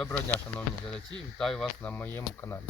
Доброго дня, шановні глядачі, вітаю вас на моєму каналі.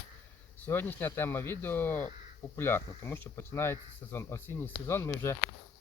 Сьогоднішня тема відео популярна, тому що починається сезон. Осінній сезон. Ми вже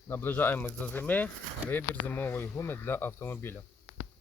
наближаємось до зими. Вибір зимової гуми для автомобіля.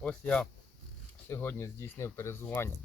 Ось я сьогодні здійснив перезування.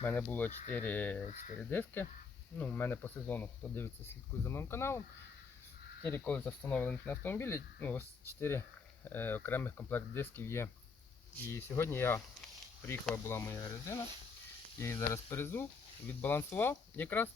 У мене було 4, 4 диски. Ну, у мене по сезону, хто дивиться, слідкує за моїм каналом. 4 колеса встановлених на автомобілі. Ну, ось 4 е, окремих комплект дисків є. І сьогодні я приїхала була моя резина. Я її зараз перезув, відбалансував. Якраз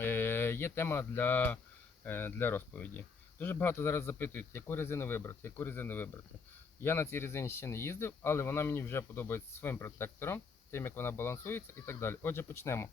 е, є тема для, е, для розповіді. Дуже багато зараз запитують, яку резину вибрати, яку резину вибрати. Я на цій резині ще не їздив, але вона мені вже подобається своїм протектором, тим як вона балансується і так далі. Отже, почнемо.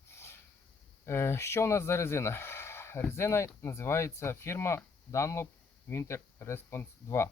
Е, що у нас за резина? Резина називається фірма Dunlop Winter Response 2.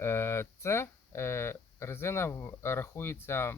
Е, Це е, резина рахується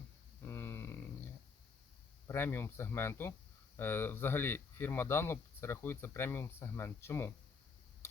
преміум сегменту. Е, Взагалі, фірма Dunlop це рахується преміум сегмент. Чому?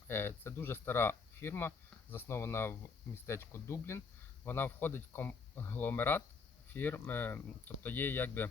Е, Це дуже стара фірма, заснована в містечку Дублін. Вона входить в конгломерат фірм, е, тобто є якби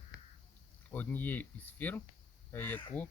однією із фірм, яку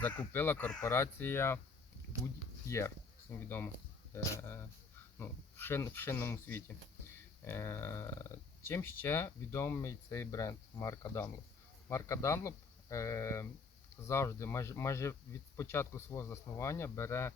закупила корпорація Goodyear, всім відомо ну, в шинному світі. Е, Чим ще відомий цей бренд марка Dunlop? Марка Dunlop е, завжди, майже, майже від початку свого заснування бере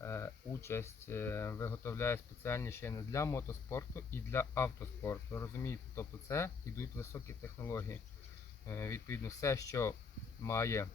е, участь, виготовляє спеціальні шини для мотоспорту і для автоспорту. Розумієте, тобто це йдуть високі технології. Відповідно, все, що має,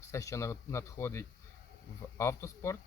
все, що надходить в автоспорт,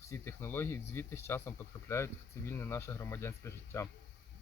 всі технології звідти з часом потрапляють в цивільне наше громадянське життя.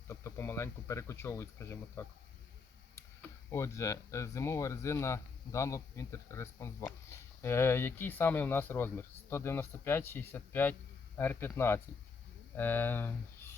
Тобто помаленьку перекочовують, скажімо так. Отже, е, зимова резина Dunlop Winter Response 2. Е, який саме у нас розмір? 195 65 R15. Е,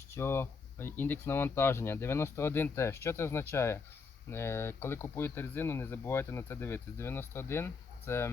що індекс навантаження 91Т. Що це означає? Е, коли купуєте резину, не забувайте на це дивитися. 91 це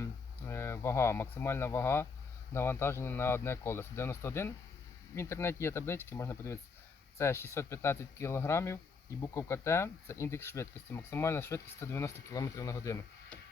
е, вага, максимальна вага навантаження на одне колесо. 91 в інтернеті є таблички, можна подивитися. Це 615 кг і буковка Т це індекс швидкості. Максимальна швидкість 190 км на годину.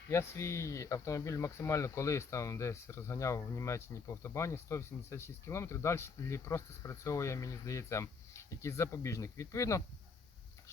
Я свій автомобіль максимально колись там десь розганяв в Німеччині по автобані 186 км. Далі просто спрацьовує, мені здається, якийсь запобіжник. Відповідно,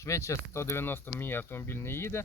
швидше 190 мій автомобіль не їде.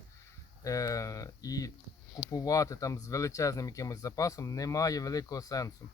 Е, і купувати там з величезним якимось запасом немає великого сенсу.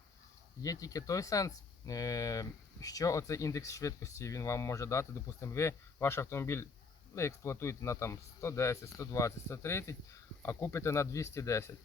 Є тільки той сенс, е, що оцей індекс швидкості він вам може дати. Допустимо, ви ваш автомобіль ви експлуатуєте на там 110, 120, 130, а купите на 210.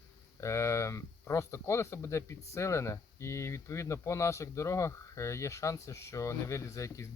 Е, просто колесо буде підсилене, і відповідно по наших дорогах е, є шанси, що не вилізе якась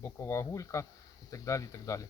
бокова гулька і так далі. І так далі.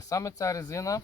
Саме ця резина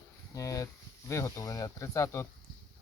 виготовлена 30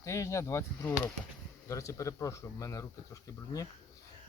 тижня 22 року. До речі, перепрошую, в мене руки трошки брудні.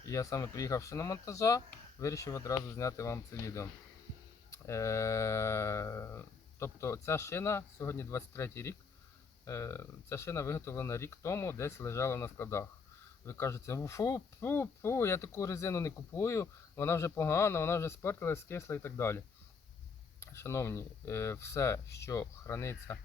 Я саме приїхавши на монтажа, вирішив одразу зняти вам це відео. Е, тобто ця шина сьогодні 23 рік. Е, ця шина виготовлена рік тому, десь лежала на складах. Ви кажете, «Ну, фу, фу, фу, я таку резину не купую, вона вже погана, вона вже спортилась, скисла і так далі. Шановні, е, все, що храниться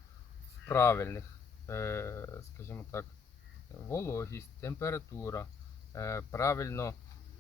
в правильних, скажімо так, вологість, температура, е, правильно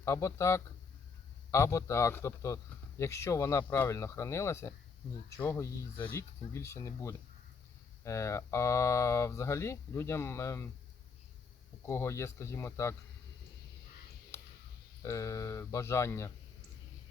або так, або так. Тобто, якщо вона правильно хранилася, нічого їй за рік тим більше не буде. Е, А взагалі людям, у кого є, скажімо так, е, бажання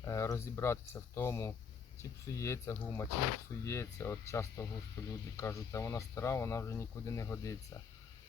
е, розібратися в тому, чи псується гума, чи не псується. От часто густо люди кажуть, а вона стара, вона вже нікуди не годиться.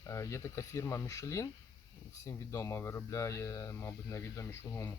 Е, Є така фірма Michelin, всім відома, виробляє, мабуть, найвідомішу гуму.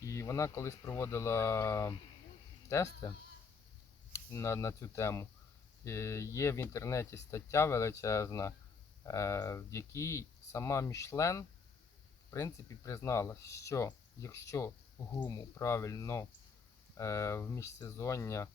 І вона колись проводила тести на, на цю тему. Е, Є в інтернеті стаття величезна, е, в якій сама Мішлен в принципі признала, що якщо гуму правильно в міжсезоння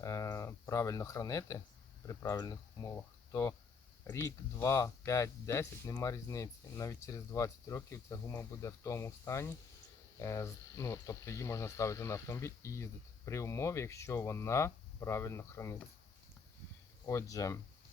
е, правильно хранити при правильних умовах, то рік, 2, 5, 10 нема різниці. Навіть через 20 років ця гума буде в тому стані. е, Ну, тобто її можна ставити на автомобіль і їздити при умові, якщо вона правильно храниться. Отже,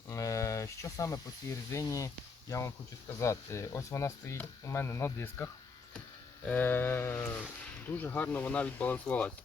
е, що саме по цій резині я вам хочу сказати. Ось вона стоїть у мене на дисках. Е, дуже гарно вона відбалансувалася.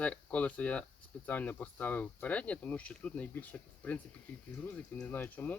Це колесо я спеціально поставив переднє, тому що тут найбільша в принципі, кількість грузиків, не знаю чому.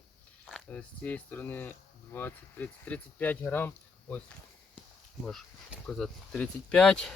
Е, з цієї сторони 20, 30, 35 грам. Ось можеш показати. 35,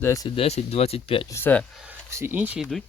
10, 10, 25. Все. Всі інші йдуть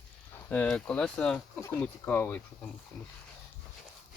е, колеса, ну кому цікаво, якщо там комусь.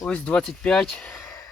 Ось 25,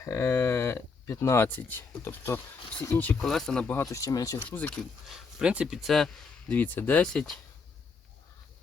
е, 15. Тобто всі інші колеса набагато ще менших грузиків. В принципі, це, дивіться, 10, е,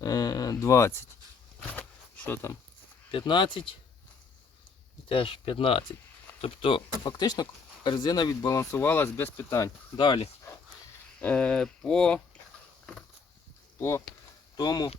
20. Що там? 15 і теж 15. Тобто, фактично резина відбалансувалась без питань. Далі. Е, по, по тому,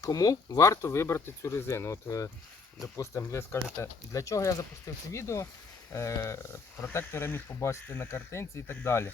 кому варто вибрати цю резину. От, е, допустимо, ви скажете, для чого я запустив це відео. Е, протектор міг побачити на картинці і так далі.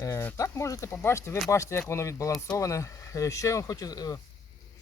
Е, так можете побачити, ви бачите, як воно відбалансоване. Е, що я вам хочу, е,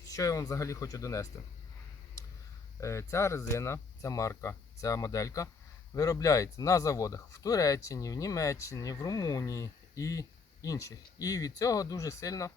що я вам взагалі хочу донести. Ця резина, ця марка, ця моделька виробляється на заводах в Туреччині, в Німеччині, в Румунії і інших. І від цього дуже сильно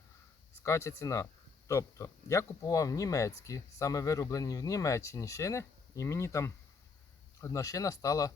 скаче ціна. Тобто я купував німецькі, саме вироблені в Німеччині шини, і мені там одна шина стала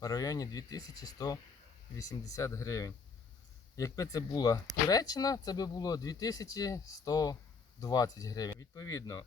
в районі 2180 гривень. Якби це була Туреччина, це би було 2120 гривень. Відповідно,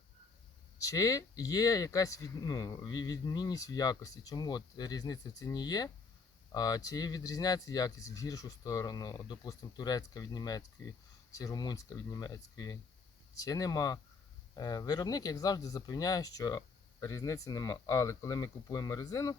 чи є якась від, ну, відмінність в якості? Чому от різниця в ціні є? А, чи відрізняється якість в гіршу сторону, допустимо, турецька від німецької, чи румунська від німецької, чи нема? Е, Виробник, як завжди, запевняє, що різниці нема. Але коли ми купуємо резину,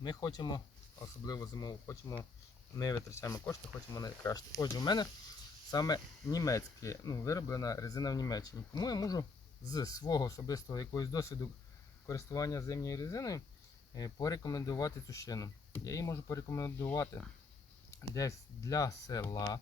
ми хочемо, особливо зимову, хочемо, ми витрачаємо кошти, хочемо найкраще. Отже, у мене саме німецьке, ну, вироблена резина в Німеччині. Тому я можу з свого особистого якогось досвіду користування зимньою резиною е, порекомендувати цю шину. Я її можу порекомендувати десь для села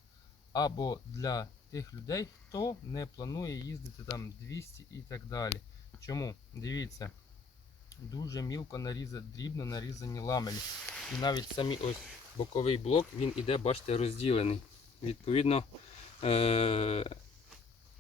або для тих людей, хто не планує їздити там 200 і так далі. Чому? Дивіться, дуже мілко нарізані, дрібно нарізані ламелі. І навіть самі ось боковий блок, він іде, бачите, розділений. Відповідно, е-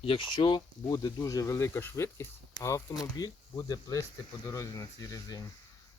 якщо буде дуже велика швидкість, а автомобіль буде плисти по дорозі на цій резині.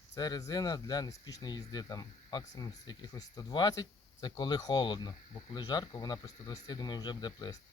Це резина для неспішної їзди, там максимум якихось 120, це коли холодно, бо коли жарко, вона при 120, думаю, вже буде плисти.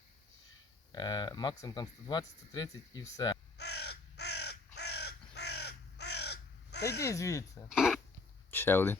Е, максимум там 120, 130 і все. Та йди звідси. Ще один.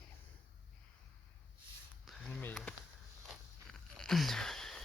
Її.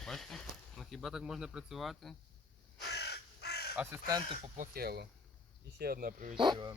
Бачите? Ну хіба так можна працювати? Асистенту поплохело. І ще одна прилетіла.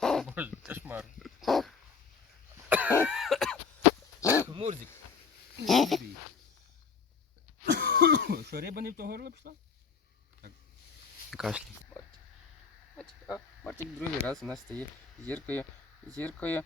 Боже, кошмар. Мурзик. Що, риба не в то горло пішла? Кашлі. Мартик другий раз у нас стає зіркою, зіркою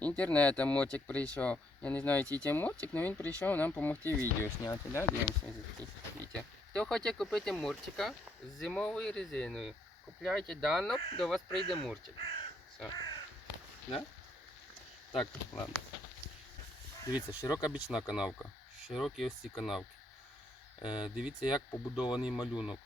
інтернету. Мотик прийшов. Я не знаю, чи це Мотик, але він прийшов нам допомогти відео зняти. Да? Дивимося. Хто хоче купити мурчика з зимовою резиною, купляйте данок, до вас прийде мурчик. Все. Да? Так, ладно. Дивіться, широка бічна канавка. Широкі ось ці канавки. Е, дивіться, як побудований малюнок.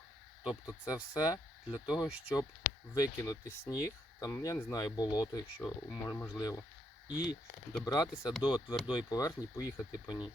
Тобто це все для того, щоб викинути сніг, там, я не знаю, болото, якщо можливо, і добратися до твердої поверхні, поїхати по ній.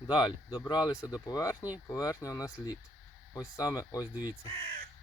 Далі, добралися до поверхні, поверхня у нас лід. Ось саме, ось дивіться.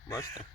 Бачите?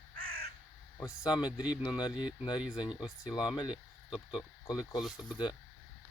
Ось саме дрібно нарізані ось ці ламелі. Тобто, коли колесо буде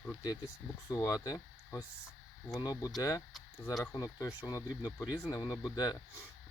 крутитись, буксувати, ось воно буде за рахунок того, що воно дрібно порізане, воно буде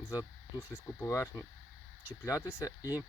за ту слизьку поверхню чіплятися і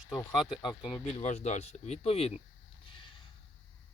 штовхати автомобіль ваш далі. Відповідно,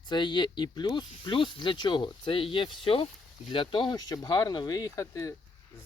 це є і плюс. Плюс для чого? Це є все для того, щоб гарно виїхати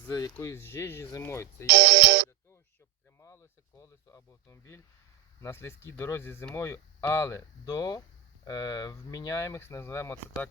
з якоїсь жижі зимою. Це є для того, щоб трималося колесо або автомобіль на слизькій дорозі зимою, але до е, вміняємих, називаємо це так,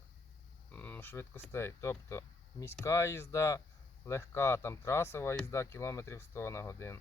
швидкостей. Тобто міська їзда, легка там трасова їзда кілометрів 100 на годину.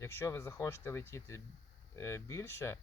Якщо ви захочете летіти е, більше,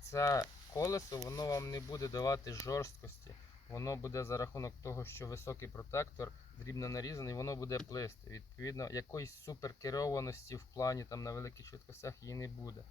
це колесо воно вам не буде давати жорсткості. Воно буде за рахунок того, що високий протектор дрібно нарізаний, воно буде плисти. Відповідно, якоїсь суперкерованості в плані там на великих швидкостях її не буде.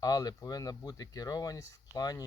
Але повинна бути керованість в плані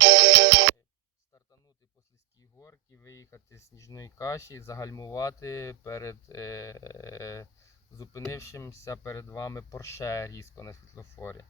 стартанути по слизькій горці, виїхати з сніжної каші, загальмувати перед е, е, зупинившимся перед вами Порше різко на світлофорі.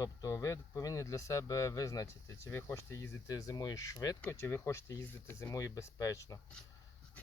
Тобто ви повинні для себе визначити, чи ви хочете їздити зимою швидко, чи ви хочете їздити зимою безпечно.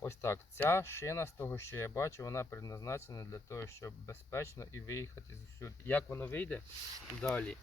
Ось так. Ця шина, з того, що я бачу, вона предназначена для того, щоб безпечно і виїхати звсюди. Як воно вийде далі?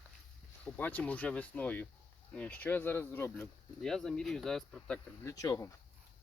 Побачимо вже весною. Е, Що я зараз зроблю? Я замірюю зараз протектор. Для чого?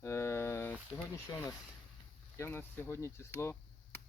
Е, сьогодні що у нас? Яке у нас сьогодні число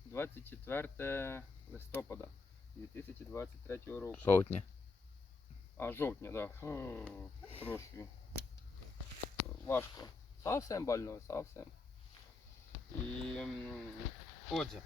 24 листопада 2023 року. Жовтня. А, жовтня, так. Да. Прошу. Важко. Совсем больно, совсем. І, отже,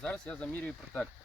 зараз я замірюю протектор.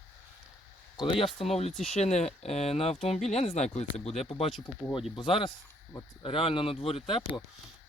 Коли я встановлю ці шини е, на автомобіль, я не знаю, коли це буде, я побачу по погоді, бо зараз от, реально на дворі тепло,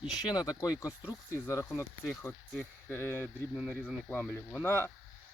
і шина такої конструкції за рахунок цих, от, цих е, дрібно нарізаних ламелів, вона,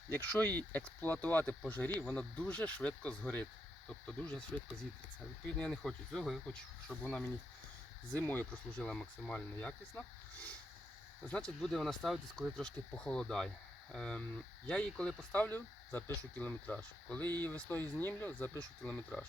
якщо її експлуатувати по жарі, вона дуже швидко згорить. Тобто дуже швидко зітриться. Відповідно, я не хочу цього, я хочу, щоб вона мені зимою прослужила максимально якісно. Значить, буде вона ставитись, коли трошки похолодає. Ем, я її коли поставлю, запишу кілометраж. Коли її весною знімлю, запишу кілометраж.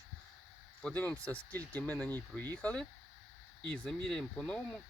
Подивимося, скільки ми на ній проїхали, і заміряємо по-новому,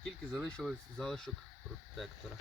скільки залишилось залишок протектора.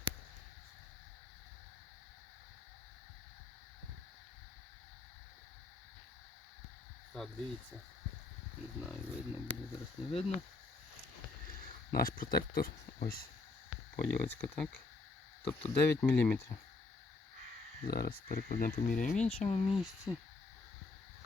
Так, дивіться. Не знаю, видно буде, зараз не видно. Наш протектор, ось поділочка, так? Тобто 9 мм. Зараз перекладемо поміряємо в іншому місці.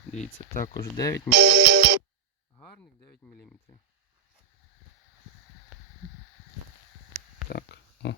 Дивіться, також 9 мм. Гарних 9 мм. Так, о.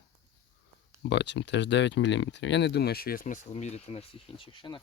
Бачимо теж 9 мм. Я не думаю, що є смисл міряти на всіх інших шинах.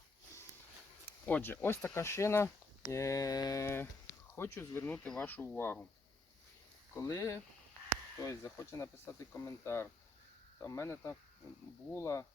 Отже, ось така шина. Е, Хочу звернути вашу увагу. Коли хтось захоче написати коментар, то в мене там була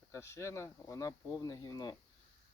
така шина, вона повне гівно.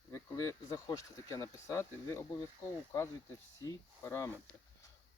Ви коли захочете таке написати, ви обов'язково вказуєте всі параметри.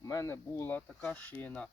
У мене була така шина,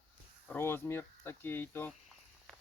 розмір такий-то,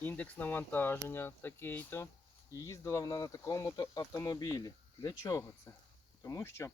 індекс навантаження такий-то. І їздила вона на такому-то автомобілі. Для чого це? Тому що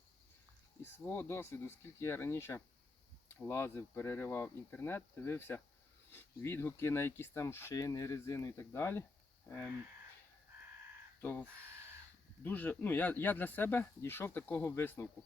із свого досвіду, скільки я раніше лазив, переривав інтернет, дивився відгуки на якісь там шини, резину і так далі, ем, то дуже, ну, я, я для себе дійшов такого висновку,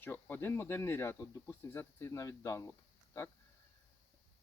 що один модельний ряд, от, допустимо, взяти цей навіть Dunlop, так?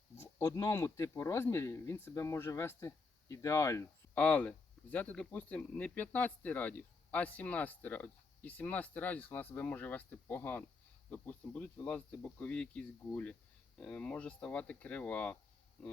в одному типу розмірі він себе може вести ідеально. Але взяти, допустимо, не 15 радіус, а 17 радіус. І 17 радіус вона себе може вести погано. Допустимо, будуть вилазити бокові якісь гулі, е, може ставати крива, е,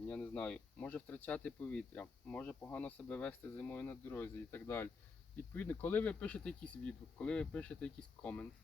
я не знаю, може втрачати повітря, може погано себе вести зимою на дорозі і так далі. Відповідно, коли ви пишете якийсь відгук, коли ви пишете якийсь комент,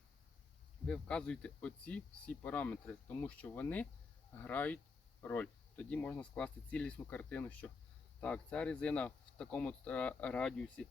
ви вказуєте оці всі параметри, тому що вони грають роль. Тоді можна скласти цілісну картину, що так, ця резина в такому радіусі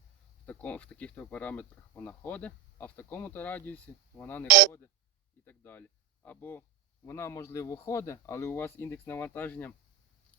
в таких-то параметрах вона ходить, а в такому-то радіусі вона не ходить і так далі. Або вона можливо ходить, але у вас індекс навантаження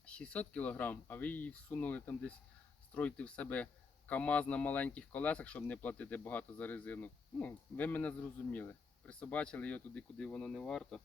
600 кг, а ви її всунули там десь строїти в себе КАМАЗ на маленьких колесах, щоб не платити багато за резину. Ну, ви мене зрозуміли. Присобачили його туди, куди воно не варто,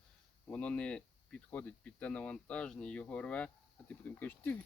воно не підходить під те навантаження, його рве, а ти потім кажеш, ти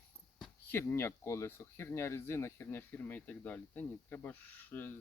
херня колесо, херня резина, херня фірма і так далі. Та ні, треба ж е,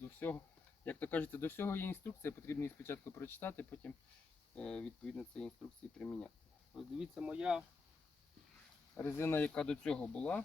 до всього, як то кажете, до всього є інструкція, потрібно її спочатку прочитати, потім е, відповідно цієї інструкції приміняти. Ось дивіться, моя резина, яка до цього була.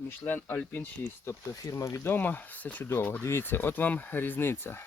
Michelin Alpine 6, тобто фірма відома, все чудово. Дивіться, от вам різниця.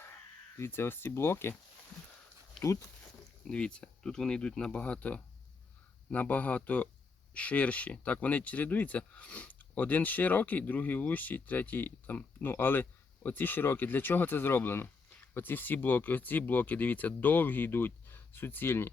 Дивіться, ось ці блоки. Тут, дивіться, тут вони йдуть набагато, набагато ширші. Так, вони чередуються. Один широкий, другий вущий, третій там. Ну, але оці широкі. Для чого це зроблено? Оці всі блоки, оці блоки, дивіться, довгі йдуть, суцільні.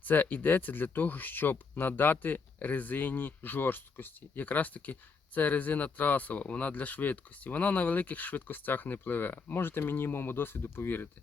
Це йдеться для того, щоб надати резині жорсткості. Якраз таки це резина трасова, вона для швидкості. Вона на великих швидкостях не пливе. Можете мені моєму досвіду повірити.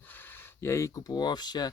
Я її купував ще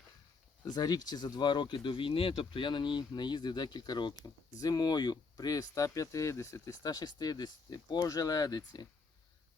за рік чи за два роки до війни, тобто я на ній наїздив декілька років. Зимою при 150, 160 по желедиці.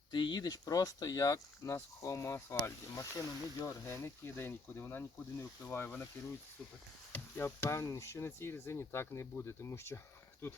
Ти їдеш просто як на сухому асфальті. Машину не дергає, не кидає нікуди, вона нікуди не впливає, вона керується супер. Я впевнений, що на цій резині так не буде, тому що тут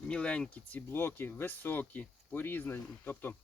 міленькі ці блоки, високі, порізнані. Тобто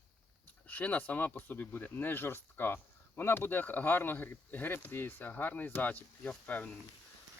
шина сама по собі буде не жорстка. Вона буде гарно гребтися, гарний зачіп, я впевнений.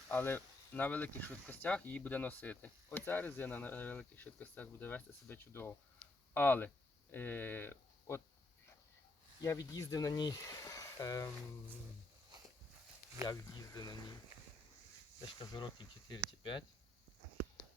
Але на великих швидкостях її буде носити. Оця резина на великих швидкостях буде вести себе чудово. Але е, от я від'їздив на ній. Ем, я від'їздив на ній. Я ж кажу років 4 чи 5.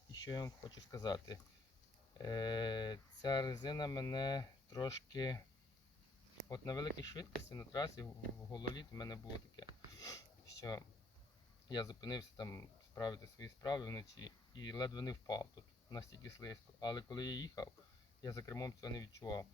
І що я вам хочу сказати? Е, ця резина мене трошки. От на великій швидкості на трасі в в гололіт у мене було таке, що я зупинився там справити свої справи вночі і ледве не впав тут настільки слизько. Але коли я їхав, я за кермом цього не відчував.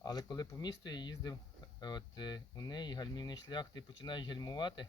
Але коли по місту я їздив, от е, у неї гальмівний шлях, ти починаєш гальмувати,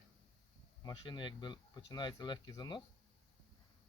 машину якби починається легкий занос,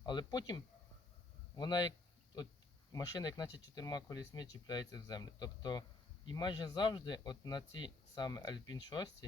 але потім вона як от, машина, як наче чотирма колісьми чіпляється в землю. Тобто, і майже завжди, от на цій саме Alpine 6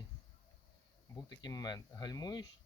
був такий момент. Гальмуєш,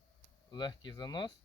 легкий занос,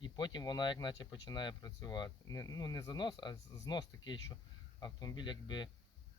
і потім вона як наче починає працювати. Не, ну не занос, а знос такий, що автомобіль якби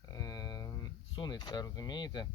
е, сунеться, розумієте?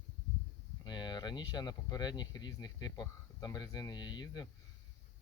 Е, Раніше на попередніх різних типах там резини я їздив,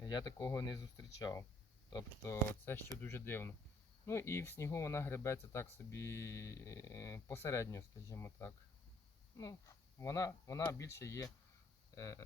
я такого не зустрічав. Тобто це що дуже дивно. Ну і в снігу вона гребеться так собі е, посередньо, скажімо так. Ну, вона, вона більше є е,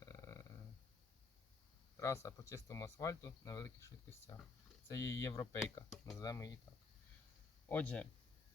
траса по чистому асфальту на великих швидкостях. Це є європейка, назвемо її так. Отже,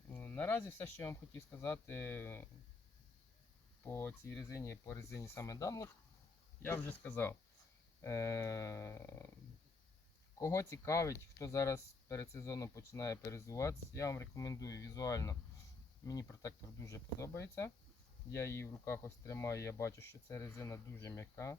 наразі все, що я вам хотів сказати по цій резині, по резині саме Dunlop, я вже сказав. Е, Кого цікавить, хто зараз перед сезоном починає перезуватися, я вам рекомендую візуально. Мені протектор дуже подобається. Я її в руках ось тримаю, я бачу, що ця резина дуже м'яка.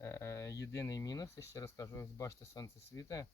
Е, е, Єдиний мінус, я ще раз кажу, ось бачите, сонце світе.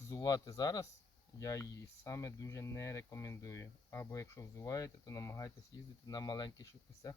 Взувати зараз я її саме дуже не рекомендую. Або якщо взуваєте, то намагайтесь їздити на маленьких швидкостях,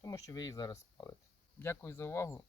тому що ви її зараз спалите. Дякую за увагу.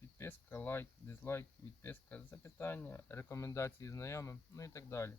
Підписка, лайк, дизлайк, відписка, запитання, рекомендації знайомим, ну і так далі.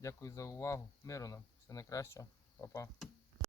Дякую за увагу. Миру нам. Все найкраще. Па-па.